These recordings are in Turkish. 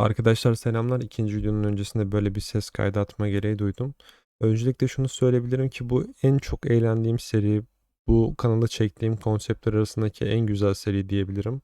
Arkadaşlar selamlar. İkinci videonun öncesinde böyle bir ses kaydı atma gereği duydum. Öncelikle şunu söyleyebilirim ki bu en çok eğlendiğim seri, bu kanalda çektiğim konseptler arasındaki en güzel seri diyebilirim.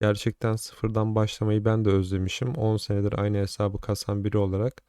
Gerçekten sıfırdan başlamayı ben de özlemişim. 10 senedir aynı hesabı kasan biri olarak.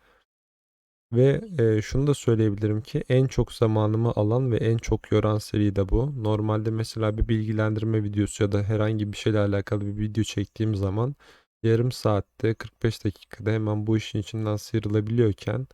Ve e, şunu da söyleyebilirim ki en çok zamanımı alan ve en çok yoran seri de bu. Normalde mesela bir bilgilendirme videosu ya da herhangi bir şeyle alakalı bir video çektiğim zaman yarım saatte 45 dakikada hemen bu işin içinden sıyrılabiliyorken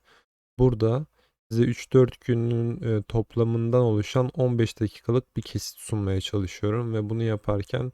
burada size 3-4 günün e, toplamından oluşan 15 dakikalık bir kesit sunmaya çalışıyorum ve bunu yaparken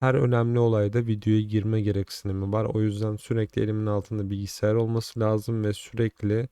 her önemli olayda videoya girme gereksinimi var. O yüzden sürekli elimin altında bilgisayar olması lazım ve sürekli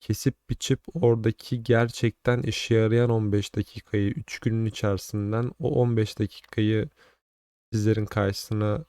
kesip biçip oradaki gerçekten işe yarayan 15 dakikayı 3 günün içerisinden o 15 dakikayı sizlerin karşısına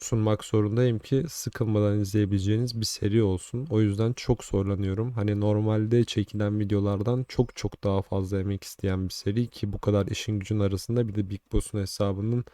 sunmak zorundayım ki sıkılmadan izleyebileceğiniz bir seri olsun. O yüzden çok zorlanıyorum. Hani normalde çekilen videolardan çok çok daha fazla emek isteyen bir seri ki bu kadar işin gücün arasında bir de Big Boss'un hesabının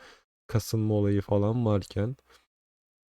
kasılma olayı falan varken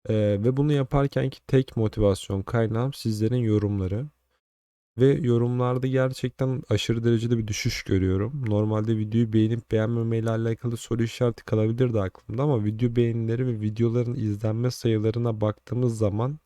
ee, ve bunu yaparken ki tek motivasyon kaynağım sizlerin yorumları. Ve yorumlarda gerçekten aşırı derecede bir düşüş görüyorum. Normalde videoyu beğenip beğenmemeyle alakalı soru işareti kalabilirdi aklımda ama video beğenileri ve videoların izlenme sayılarına baktığımız zaman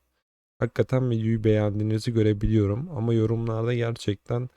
hakikaten videoyu beğendiğinizi görebiliyorum. Ama yorumlarda gerçekten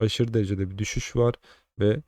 aşırı derecede bir düşüş var ve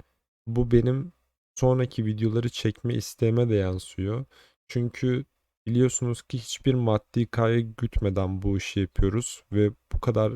bu benim sonraki videoları çekme isteğime de yansıyor. Çünkü biliyorsunuz ki hiçbir maddi kaygı gütmeden bu işi yapıyoruz ve bu kadar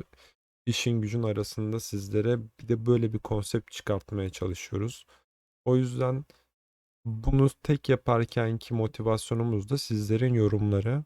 işin gücün arasında sizlere bir de böyle bir konsept çıkartmaya çalışıyoruz. O yüzden bunu tek yaparkenki motivasyonumuz da sizlerin yorumları.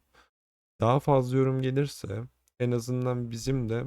Daha fazla yorum gelirse en azından bizim de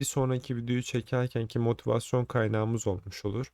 bir sonraki videoyu çekerkenki motivasyon kaynağımız olmuş olur.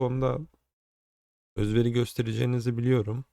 Bu konuda özveri göstereceğinizi biliyorum.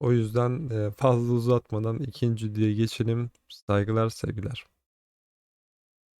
O yüzden fazla uzatmadan ikinci videoya geçelim. Saygılar, sevgiler.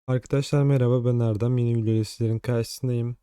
Arkadaşlar merhaba ben Erdem. Yeni videoyla sizlerin karşısındayım.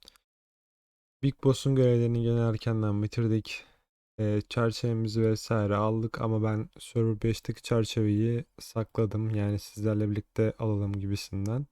Big Boss'un görevlerini gene erkenden bitirdik. Ee, çerçevemizi vesaire aldık ama ben Server 5'teki çerçeveyi sakladım. Yani sizlerle birlikte alalım gibisinden.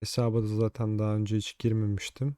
Hesaba da zaten daha önce hiç girmemiştim.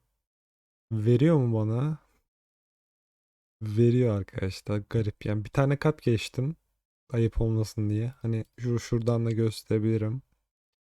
Veriyor mu bana? Veriyor arkadaşlar. Garip. Yani bir tane kat geçtim. Ayıp olmasın diye. Hani şu şuradan da gösterebilirim.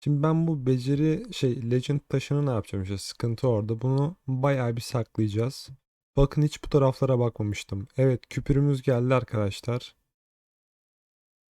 Şimdi ben bu beceri şey legend taşını ne yapacağım işte sıkıntı orada. Bunu bayağı bir saklayacağız. Bakın hiç bu taraflara bakmamıştım. Evet küpürümüz geldi arkadaşlar.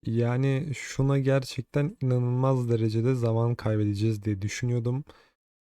Yani şuna gerçekten inanılmaz derecede zaman kaybedeceğiz diye düşünüyordum.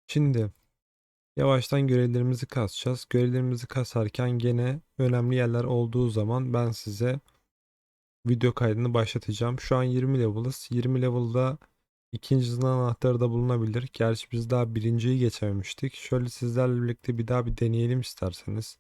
Şimdi yavaştan görevlerimizi kasacağız. Görevlerimizi kasarken gene önemli yerler olduğu zaman ben size video kaydını başlatacağım. Şu an 20 level'ız. 20 level'da İkinci anahtarı da bulunabilir. Gerçi biz daha birinciyi geçememiştik. Şöyle sizlerle birlikte bir daha bir deneyelim isterseniz.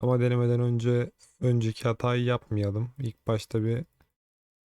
Ama denemeden önce önceki hatayı yapmayalım. İlk başta bir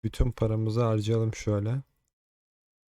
bütün paramızı harcayalım şöyle.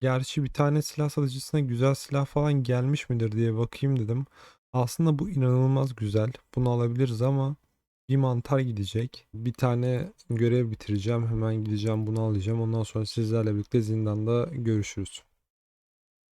Gerçi bir tane silah satıcısına güzel silah falan gelmiş midir diye bakayım dedim. Aslında bu inanılmaz güzel. Bunu alabiliriz ama bir mantar gidecek. Bir tane görev bitireceğim. Hemen gideceğim bunu alacağım. Ondan sonra sizlerle birlikte zindanda görüşürüz.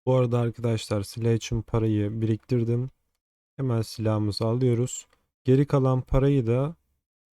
Bu arada arkadaşlar silah için parayı biriktirdim. Hemen silahımızı alıyoruz. Geri kalan parayı da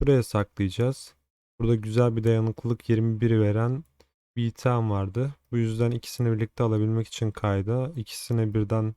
buraya saklayacağız. Burada güzel bir dayanıklılık 21 veren bir item vardı. Bu yüzden ikisini birlikte alabilmek için kayda ikisine birden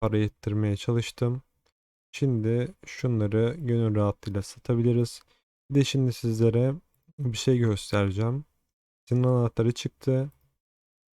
para ettirmeye çalıştım. Şimdi şunları gönül rahatlığıyla satabiliriz. Bir de şimdi sizlere bir şey göstereceğim. Sizin anahtarı çıktı.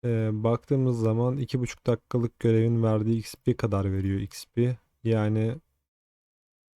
Ee, baktığımız zaman 2,5 dakikalık görevin verdiği XP kadar veriyor XP. Yani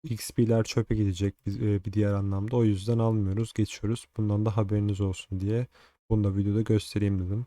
XP'ler çöpe gidecek e, bir diğer anlamda. O yüzden almıyoruz, geçiyoruz. Bundan da haberiniz olsun diye bunu da videoda göstereyim dedim.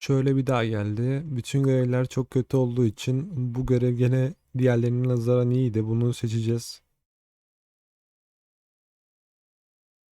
Şöyle bir daha geldi. Bütün görevler çok kötü olduğu için bu görev gene diğerlerinin nazaran iyiydi. Bunu seçeceğiz.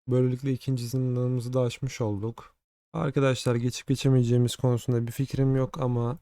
Böylelikle ikinci zindanımızı da açmış olduk. Arkadaşlar geçip geçemeyeceğimiz konusunda bir fikrim yok ama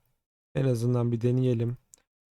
en azından bir deneyelim.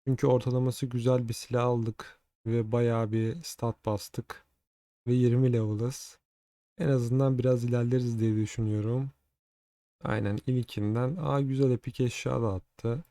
Çünkü ortalaması güzel bir silah aldık ve bayağı bir stat bastık. Ve 20 level'ız. En azından biraz ilerleriz diye düşünüyorum. Aynen ilkinden. Aa güzel epik eşya da attı.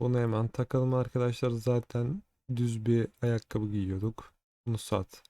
Bunu hemen takalım arkadaşlar. Zaten düz bir ayakkabı giyiyorduk. Bunu sat.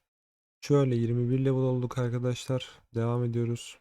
Şöyle 21 level olduk arkadaşlar. Devam ediyoruz.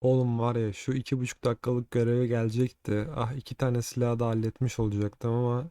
Oğlum var ya şu iki buçuk dakikalık göreve gelecekti. Ah iki tane silahı da halletmiş olacaktım ama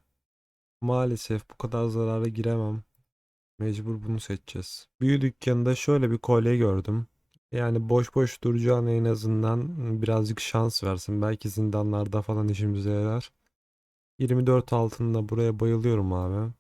maalesef bu kadar zarara giremem. Mecbur bunu seçeceğiz. Büyü dükkanında şöyle bir kolye gördüm. Yani boş boş duracağına en azından birazcık şans versin. Belki zindanlarda falan işimize yarar. 24 altında buraya bayılıyorum abi.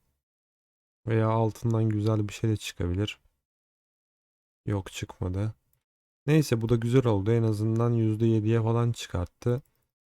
Veya altından güzel bir şey de çıkabilir. Yok çıkmadı. Neyse bu da güzel oldu. En azından %7'ye falan çıkarttı.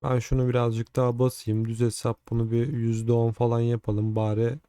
Ben şunu birazcık daha basayım. Düz hesap bunu bir %10 falan yapalım. Bari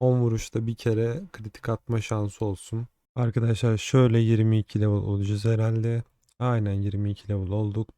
10 vuruşta bir kere kritik atma şansı olsun. Arkadaşlar şöyle 22 level olacağız herhalde. Aynen 22 level olduk.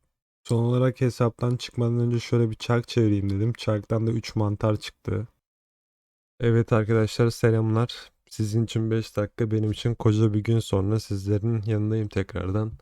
Son olarak hesaptan çıkmadan önce şöyle bir çark çevireyim dedim. Çarktan da 3 mantar çıktı. Evet arkadaşlar selamlar. Sizin için 5 dakika benim için koca bir gün sonra sizlerin yanındayım tekrardan.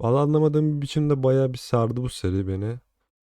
Valla anlamadığım bir biçimde bayağı bir sardı bu seri beni.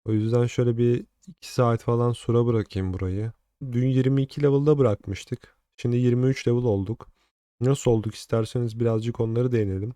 O yüzden şöyle bir 2 saat falan sura bırakayım burayı. Dün 22 level'da bırakmıştık. Şimdi 23 level olduk. Nasıl olduk isterseniz birazcık onları değinelim.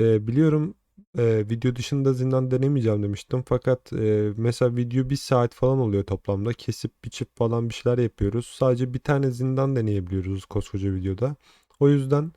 Ee, biliyorum e, video dışında zindan denemeyeceğim demiştim. Fakat e, mesela video bir saat falan oluyor toplamda. Kesip biçip falan bir şeyler yapıyoruz. Sadece bir tane zindan deneyebiliyoruz koskoca videoda. O yüzden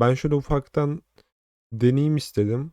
ben şöyle ufaktan deneyim istedim.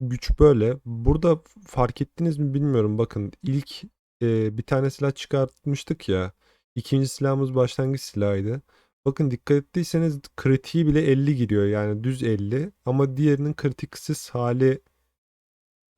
Güç böyle. Burada fark ettiniz mi bilmiyorum. Bakın ilk e, bir tane silah çıkartmıştık ya. İkinci silahımız başlangıç silahıydı. Bakın dikkat ettiyseniz kritiği bile 50 giriyor. Yani düz 50. Ama diğerinin kritiksiz hali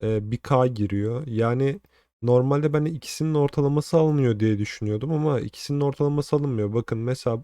e, 1K giriyor. Yani normalde ben ikisinin ortalaması alınıyor diye düşünüyordum ama ikisinin ortalaması alınmıyor. Bakın mesela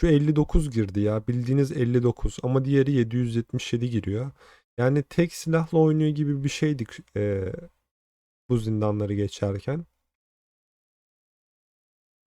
şu 59 girdi ya. Bildiğiniz 59 ama diğeri 777 giriyor. Yani tek silahla oynuyor gibi bir şeydik e, bu zindanları geçerken.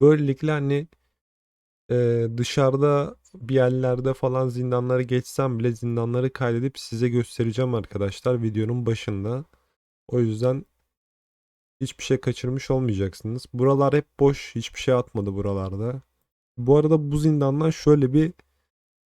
Böylelikle hani e, dışarıda bir yerlerde falan zindanları geçsem bile zindanları kaydedip size göstereceğim arkadaşlar videonun başında. O yüzden hiçbir şey kaçırmış olmayacaksınız. Buralar hep boş. Hiçbir şey atmadı buralarda. Bu arada bu zindandan şöyle bir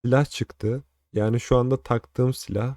silah çıktı. Yani şu anda taktığım silah.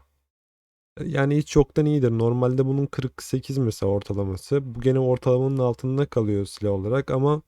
Yani hiç yoktan iyidir. Normalde bunun 48 mesela ortalaması. Bu gene ortalamanın altında kalıyor silah olarak ama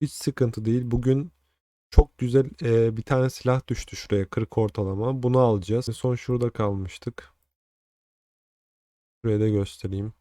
hiç sıkıntı değil. Bugün çok güzel e, bir tane silah düştü şuraya 40 ortalama. Bunu alacağız. Son şurada kalmıştık. Buraya da göstereyim.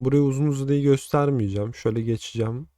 Burayı uzun uzadıya göstermeyeceğim. Şöyle geçeceğim.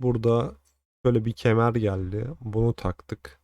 Burada şöyle bir kemer geldi. Bunu taktık.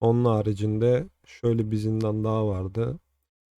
Onun haricinde şöyle bir zindan daha vardı.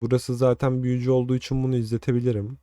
Burası zaten büyücü olduğu için bunu izletebilirim.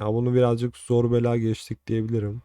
Ya bunu birazcık zor bela geçtik diyebilirim.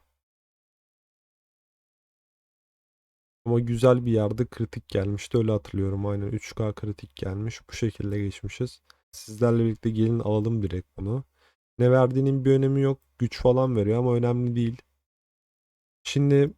Ama güzel bir yerde kritik gelmişti öyle hatırlıyorum. Aynen 3K kritik gelmiş. Bu şekilde geçmişiz. Sizlerle birlikte gelin alalım direkt bunu. Ne verdiğinin bir önemi yok. Güç falan veriyor ama önemli değil. Şimdi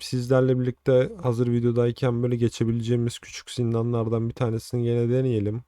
sizlerle birlikte hazır videodayken böyle geçebileceğimiz küçük zindanlardan bir tanesini gene deneyelim.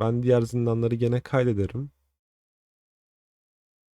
Ben diğer zindanları gene kaydederim.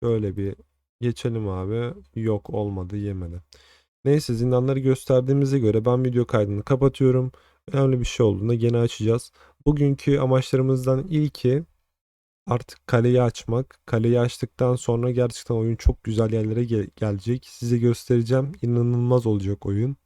Böyle bir geçelim abi. Yok olmadı yemedi. Neyse zindanları gösterdiğimize göre ben video kaydını kapatıyorum. Önemli bir şey olduğunda gene açacağız. Bugünkü amaçlarımızdan ilki artık kaleyi açmak. Kaleyi açtıktan sonra gerçekten oyun çok güzel yerlere gel gelecek. Size göstereceğim. İnanılmaz olacak oyun.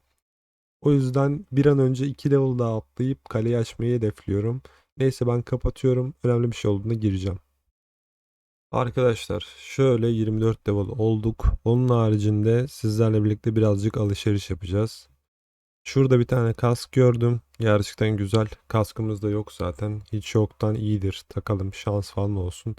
O yüzden bir an önce 2 level daha atlayıp kaleyi açmayı hedefliyorum. Neyse ben kapatıyorum. Önemli bir şey olduğunda gireceğim. Arkadaşlar şöyle 24 level olduk. Onun haricinde sizlerle birlikte birazcık alışveriş yapacağız. Şurada bir tane kask gördüm. Gerçekten güzel. Kaskımız da yok zaten. Hiç yoktan iyidir. Takalım şans falan olsun.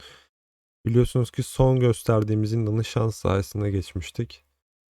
Biliyorsunuz ki son gösterdiğimizin danı şans sayesinde geçmiştik.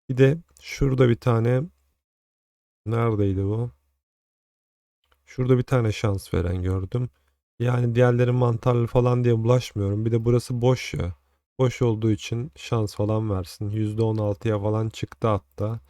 Bir de şurada bir tane neredeydi bu? Şurada bir tane şans veren gördüm. Yani diğerleri mantarlı falan diye bulaşmıyorum. Bir de burası boş ya. Boş olduğu için şans falan versin. %16'ya falan çıktı hatta.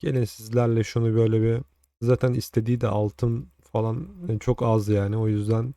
Gelin sizlerle şunu böyle bir zaten istediği de altın falan çok az yani. O yüzden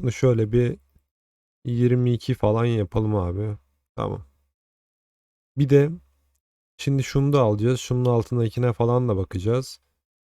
bunu şöyle bir 22 falan yapalım abi. Tamam. Bir de şimdi şunu da alacağız. Şunun altındakine falan da bakacağız.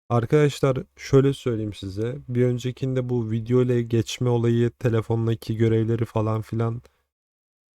Arkadaşlar şöyle söyleyeyim size. Bir öncekinde bu video ile geçme olayı telefondaki görevleri falan filan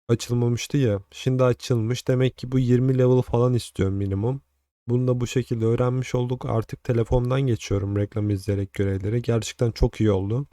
açılmamıştı ya. Şimdi açılmış. Demek ki bu 20 level falan istiyor minimum. Bunu da bu şekilde öğrenmiş olduk. Artık telefondan geçiyorum reklam izleyerek görevleri. Gerçekten çok iyi oldu.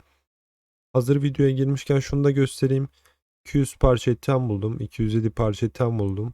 Hazır videoya girmişken şunu da göstereyim. 200 parça item buldum. 207 parça item buldum.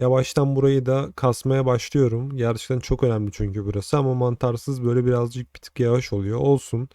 Yavaştan burayı da kasmaya başlıyorum. Gerçekten çok önemli çünkü burası ama mantarsız böyle birazcık bir tık yavaş oluyor. Olsun.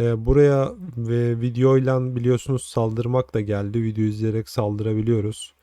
Ee, buraya ve videoyla biliyorsunuz saldırmak da geldi. Video izleyerek saldırabiliyoruz.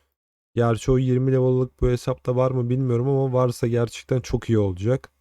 Gerçi o 20 level'lık bu hesapta var mı bilmiyorum ama varsa gerçekten çok iyi olacak.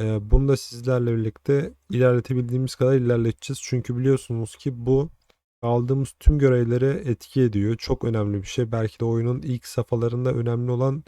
Ee, bunu da sizlerle birlikte ilerletebildiğimiz kadar ilerleteceğiz. Çünkü biliyorsunuz ki bu aldığımız tüm görevlere etki ediyor. Çok önemli bir şey. Belki de oyunun ilk safhalarında önemli olan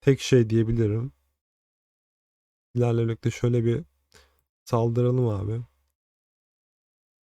tek şey diyebilirim. Sizlerle şöyle bir saldıralım abi.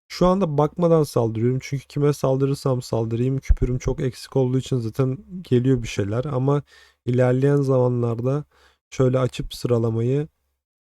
Şu anda bakmadan saldırıyorum. Çünkü kime saldırırsam saldırayım küpürüm çok eksik olduğu için zaten geliyor bir şeyler. Ama ilerleyen zamanlarda şöyle açıp sıralamayı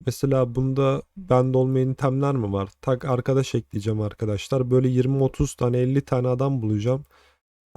mesela bunda bende olmayan itemler mi var? Tak arkadaş ekleyeceğim arkadaşlar. Böyle 20-30 tane 50 tane adam bulacağım.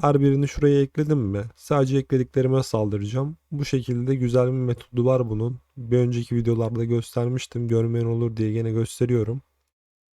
Her birini şuraya ekledim mi? Sadece eklediklerime saldıracağım. Bu şekilde güzel bir metodu var bunun. Bir önceki videolarda göstermiştim. Görmeyen olur diye gene gösteriyorum.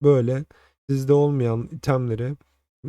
Böyle sizde olmayan itemleri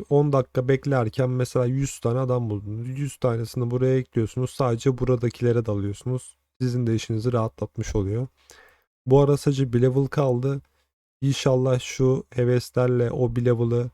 10 dakika beklerken mesela 100 tane adam buldunuz. 100 tanesini buraya ekliyorsunuz. Sadece buradakilere dalıyorsunuz. Sizin de işinizi rahatlatmış oluyor. Bu ara sadece bir level kaldı. İnşallah şu heveslerle o bir level'ı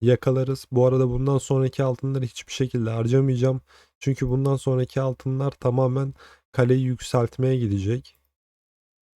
yakalarız. Bu arada bundan sonraki altınları hiçbir şekilde harcamayacağım. Çünkü bundan sonraki altınlar tamamen kaleyi yükseltmeye gidecek.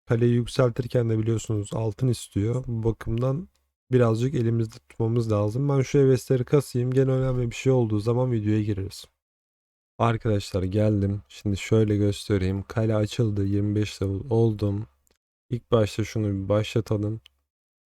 Kaleyi yükseltirken de biliyorsunuz altın istiyor. Bu bakımdan birazcık elimizde tutmamız lazım. Ben şu hevesleri kasayım. Gene önemli bir şey olduğu zaman videoya gireriz. Arkadaşlar geldim. Şimdi şöyle göstereyim. Kale açıldı. 25 level oldum. İlk başta şunu bir başlatalım.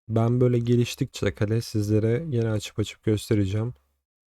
Ben böyle geliştikçe kale sizlere yine açıp açıp göstereceğim.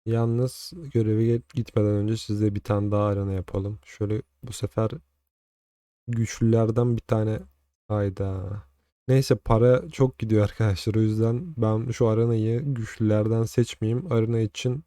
Yalnız görevi gitmeden önce size bir tane daha arena yapalım. Şöyle bu sefer güçlülerden bir tane hayda. Neyse para çok gidiyor arkadaşlar. O yüzden ben şu arenayı güçlülerden seçmeyeyim. Arena için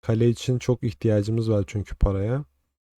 kale için çok ihtiyacımız var çünkü paraya.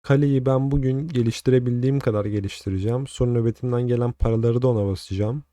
Kaleyi ben bugün geliştirebildiğim kadar geliştireceğim. Son nöbetimden gelen paraları da ona basacağım.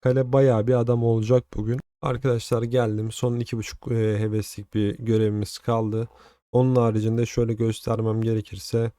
Kale bayağı bir adam olacak bugün. Arkadaşlar geldim. Son iki buçuk e, heveslik bir görevimiz kaldı. Onun haricinde şöyle göstermem gerekirse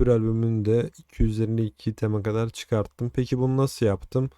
bir albümünü de 252 tema kadar çıkarttım. Peki bunu nasıl yaptım?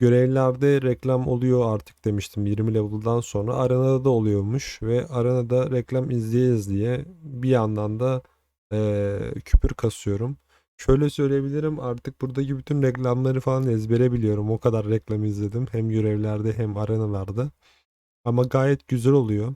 Görevlerde reklam oluyor artık demiştim 20 level'dan sonra. Arenada da oluyormuş ve arenada reklam izleye izleye bir yandan da e, küpür kasıyorum. Şöyle söyleyebilirim artık buradaki bütün reklamları falan ezbere biliyorum. O kadar reklam izledim. Hem görevlerde hem arenalarda. Ama gayet güzel oluyor.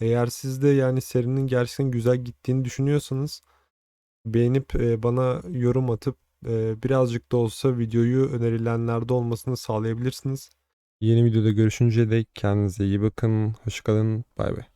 Eğer siz de yani serinin gerçekten güzel gittiğini düşünüyorsanız beğenip e, bana yorum atıp e, birazcık da olsa videoyu önerilenlerde olmasını sağlayabilirsiniz. Yeni videoda görüşünce dek kendinize iyi bakın. Hoşçakalın. Bay bay.